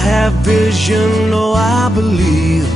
have vision, oh I believe.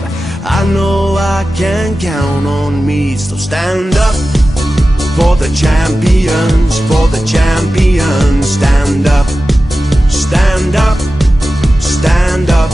I know I can count on me. So stand up for the champions For the champions. Stand up, stand up, stand up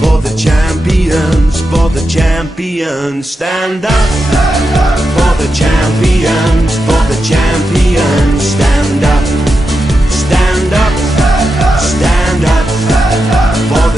For the champions, for the champions. Stand up for the champions For the champions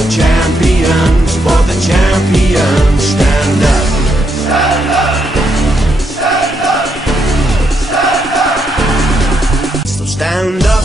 the champions, for the champions Stand up Stand up! Stand up! Stand up! So stand up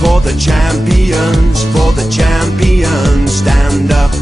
for the champions, for the champions. Stand up,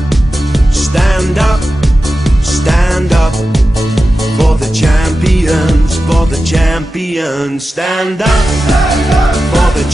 stand up, stand up for the champions, for the champions. stand up, Stand up for the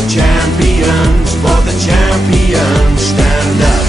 the champions, for the champions. Stand up.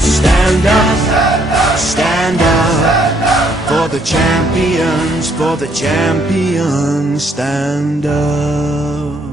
Stand up, stand up stand up for the champions, for the champions. Stand up.